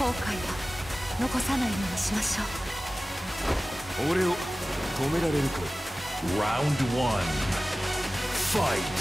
後悔は残さないようにしましょう。俺を止められるか。Round 1 Fight!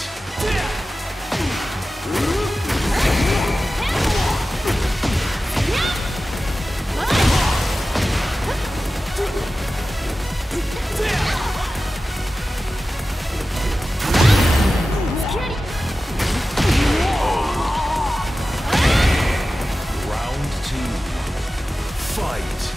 Fight!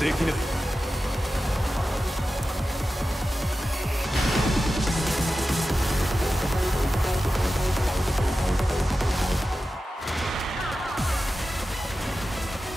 できない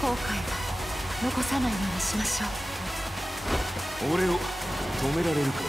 後悔は残さないようにしましょう。俺を止められるか。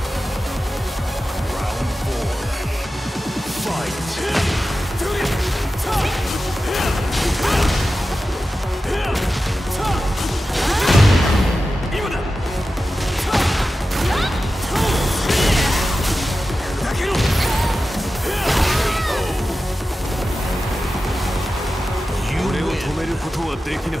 止めることはできない。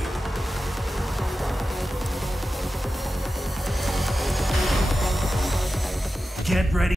Get ready.